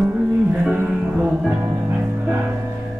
คงไม่บอก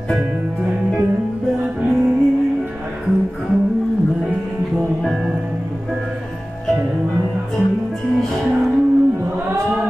เธอต้องเป็นแบบนี้ก็คงไม่บอกแค่นาทีที่ฉันบอกเธอ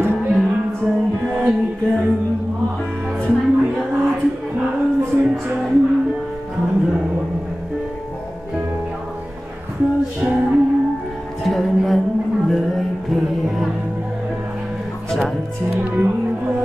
ว่ามีใจให้กันทำลายทุกความทรงจำของเราเพราะฉันเธอนั้นเลยเปลี่ยน จากที่รู้ว่า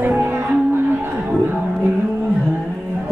วันนี้หายไป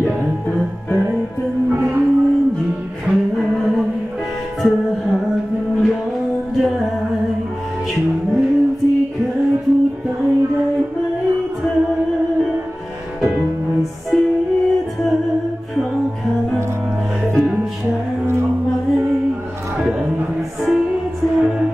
อยากกลับไปเป็นเหมือนยิ่งเคยเธอหากมันย้อนได้ช่วยลืมที่เคยพูดไปได้ไหมเธอต้องไม่เสียเธอเพราะคำที่ฉันไหมได้เสียเธอ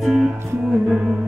deep pool.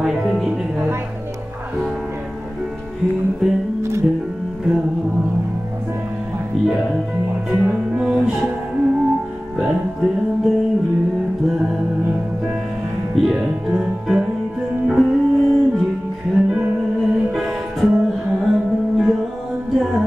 ไมขึ้นนิดนึงนะให้เป็นดังเก่าอยากให้เธอมองฉันแบบเดิมได้หรือเปล่าอยากกลับไปเป็นเหมือนยังเคยเธอหามันย้อนได้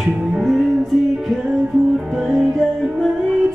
ช่วยลืมที่เคยพูดไปได้ไหม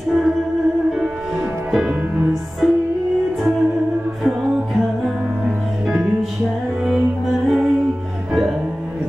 เธอต้องมา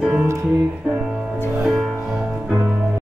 Okay.